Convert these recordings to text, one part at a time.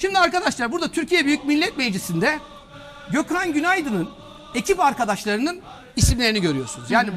Şimdi arkadaşlar burada Türkiye Büyük Millet Meclisi'nde Gökhan Günaydın'ın ekip arkadaşlarının isimlerini görüyorsunuz. Yani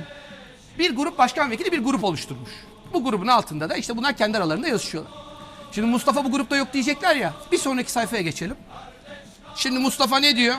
bir grup başkan vekili bir grup oluşturmuş. Bu grubun altında da işte bunlar kendi aralarında yazışıyorlar. Şimdi Mustafa bu grupta yok diyecekler ya. Bir sonraki sayfaya geçelim. Şimdi Mustafa ne diyor?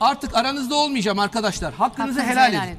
Artık aranızda olmayacağım arkadaşlar. Hakkınızı, Hakkınızı helal, helal edin. edin.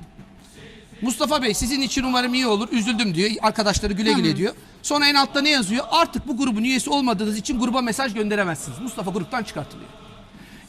Mustafa Bey sizin için umarım iyi olur. Üzüldüm diyor. Arkadaşları güle güle diyor. Sonra en altta ne yazıyor? Artık bu grubun üyesi olmadığınız için gruba mesaj gönderemezsiniz. Mustafa gruptan çıkartılıyor.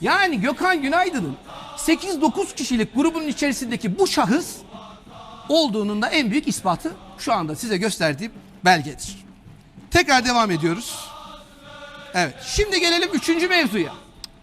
Yani Gökhan Günaydın'ın 8-9 kişilik grubun içerisindeki bu şahıs olduğunun da en büyük ispatı şu anda size gösterdiğim belgedir. Tekrar devam ediyoruz. Evet. Şimdi gelelim üçüncü mevzuya.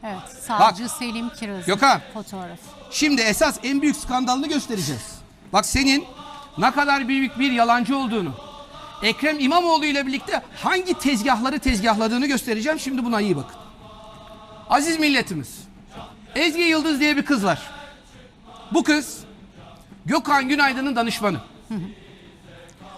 Evet. Savcı Selim Kiraz. Gökhan. Fotoğraf. Şimdi esas en büyük skandalını göstereceğiz. Bak senin ne kadar büyük bir yalancı olduğunu, Ekrem İmamoğlu ile birlikte hangi tezgahları tezgahladığını göstereceğim. Şimdi buna iyi bakın. Aziz milletimiz, Ezgi Yıldız diye bir kız var. Bu kız Gökhan Günaydın'ın danışmanı.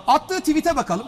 Attığı tweet'e bakalım.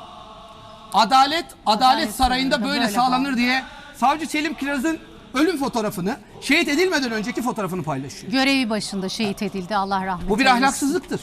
Adalet, Adalet, Adalet Sarayı'nda böyle, böyle sağlanır diye Savcı Selim Kiraz'ın ölüm fotoğrafını, şehit edilmeden önceki fotoğrafını paylaşıyor. Görevi başında şehit edildi. Allah rahmet Bu bir eylesin. ahlaksızlıktır.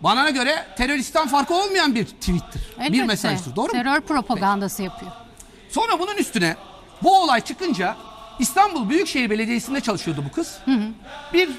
Bana göre teröristten farkı olmayan bir tweettir. Bir Elbette. mesajdır. Doğru mu? Terör propagandası yapıyor. Sonra bunun üstüne bu olay çıkınca İstanbul Büyükşehir Belediyesi'nde çalışıyordu bu kız. Bir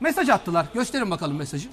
mesaj attılar. Gösterin bakalım mesajı.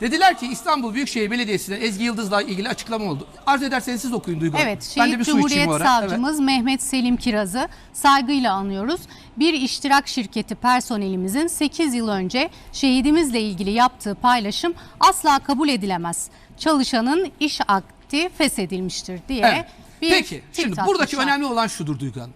Dediler ki İstanbul Büyükşehir Belediyesi'ne Ezgi Yıldız'la ilgili açıklama oldu. Arz ederseniz siz okuyun Duygu Hanım. Evet, Ben de Şehit bir Cumhuriyet ara. Evet. Savcımız Mehmet Selim Kiraz'ı saygıyla anıyoruz. Bir iştirak şirketi personelimizin 8 yıl önce şehidimizle ilgili yaptığı paylaşım asla kabul edilemez. Çalışanın iş akti feshedilmiştir diye Evet. bir Peki şimdi buradaki atmışlar. önemli olan şudur Duygu Hanım.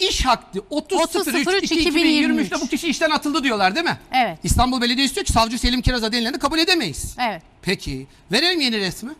İş hakkı 30.03.2023'te 30.03.2023'te bu kişi işten atıldı diyorlar değil mi? Evet. İstanbul Belediyesi diyor ki savcı Selim Kiraz'a denileni kabul edemeyiz. Evet. Peki verelim yeni resmi.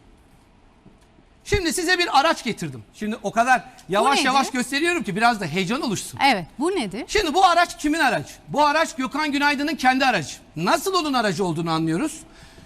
Şimdi size bir araç getirdim. Şimdi o kadar yavaş yavaş gösteriyorum ki biraz da heyecan oluşsun. Evet. Bu nedir? Şimdi bu araç kimin aracı? Bu araç Gökhan Günaydın'ın kendi aracı. Nasıl onun aracı olduğunu anlıyoruz.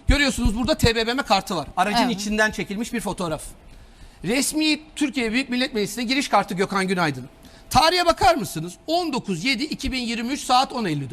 Görüyorsunuz burada TBMM kartı var. Aracın Evet. içinden çekilmiş bir fotoğraf. Resmi Türkiye Büyük Millet Meclisi'ne giriş kartı Gökhan Günaydın. Tarihe bakar mısınız? 19.7.2023 saat 10.54.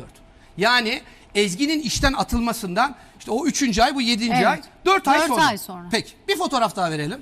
Yani Ezgi'nin işten atılmasından işte o 3. ay bu 7. Evet. ay 4 ay sonra. ay sonra. Peki bir fotoğraf daha verelim.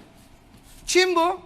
Kim bu?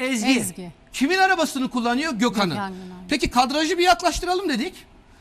Ezgi. Ezgi. Kimin arabasını kullanıyor? Gökhan'ın. Gökhan. Peki kadrajı bir yaklaştıralım dedik.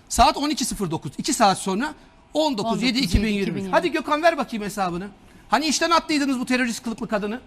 Saat 12.09. 2 saat sonra 19.7.2023. 19.7.2023. Hadi Gökhan ver bakayım hesabını. Hani işten attıydınız bu terörist kılıklı kadını?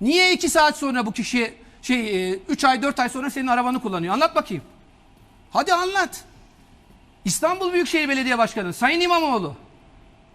Niye 2 saat sonra bu kişi şey 3 ay 4 ay sonra senin arabanı kullanıyor? Anlat bakayım. Hadi anlat. İstanbul Büyükşehir Belediye Başkanı Sayın İmamoğlu.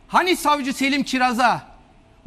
Hani savcı Selim Kiraz'a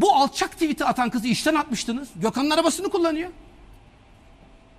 bu alçak tweet'i atan kızı işten atmıştınız. Gökhan'ın arabasını kullanıyor.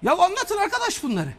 Ya anlatın arkadaş bunları.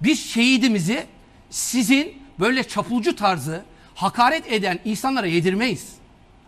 Biz şehidimizi sizin böyle çapulcu tarzı hakaret eden insanlara yedirmeyiz.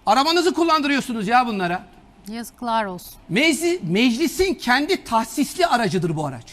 Arabanızı kullandırıyorsunuz ya bunlara. Yazıklar olsun. Meclis, meclisin kendi tahsisli aracıdır bu araç.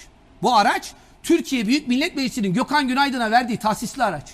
Bu araç Türkiye Büyük Millet Meclisi'nin Gökhan Günaydın'a verdiği tahsisli araç.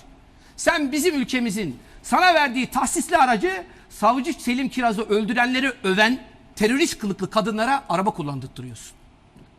Sen bizim ülkemizin sana verdiği tahsisli aracı savcı Selim Kiraz'ı öldürenleri öven terörist kılıklı kadınlara araba kullandırtıyorsun.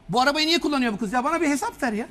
Bu arabayı niye kullanıyor bu kız ya? Bana bir hesap ver ya.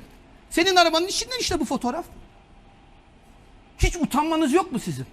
Senin arabanın içinden işte bu fotoğraf. Hiç utanmanız yok mu sizin?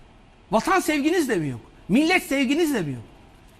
Vatan sevginiz de mi yok? Millet sevginiz de mi yok?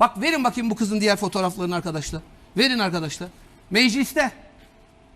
Bak verin bakayım bu kızın diğer fotoğraflarını arkadaşlar. Verin arkadaşlar. Mecliste.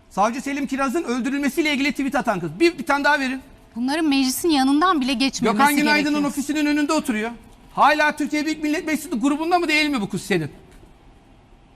Savcı Selim Kiraz'ın öldürülmesiyle ilgili tweet atan kız. Bir, bir tane daha verin. Bunların meclisin yanından bile geçmemesi Gökhan Günaydın'ın gerekiyor. ofisinin önünde oturuyor. Hala Türkiye Büyük Millet Meclisi grubunda mı değil mi bu kız senin?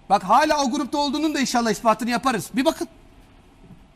Bak hala o grupta olduğunun da inşallah ispatını yaparız. Bir bakın.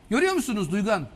Görüyor musunuz Duygu Hanım?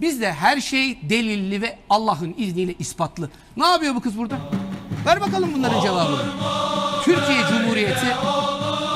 Bizde her şey delilli ve Allah'ın izniyle ispatlı. Ne yapıyor bu kız burada? Ver bakalım bunların cevabını. Türkiye Cumhuriyeti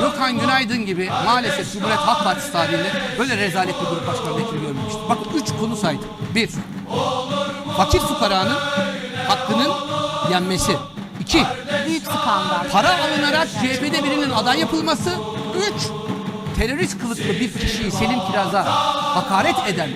Gökhan Günaydın gibi maalesef Cumhuriyet Halk Partisi tarihinde böyle rezalet bir grup başkan vekili görmemiştir. Bakın üç konu saydım. Bir, fakir fukaranın hakkının yenmesi. İki, Büyük skandal. para alınarak CHP'de birinin aday yapılması. Üç, terörist kılıklı bir kişiyi Selim Kiraz'a hakaret eden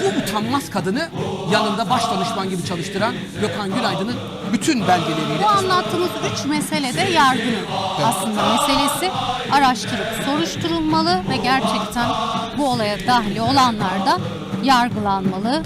bu utanmaz kadını yanında baş danışman gibi çalıştıran Gökhan Günaydın'ın bütün belgeleriyle Bu anlattığımız üç mesele de yargının aslında meselesi araştırıp soruşturulmalı ve gerçekten bu olaya dahil olanlar da yargılanmalı.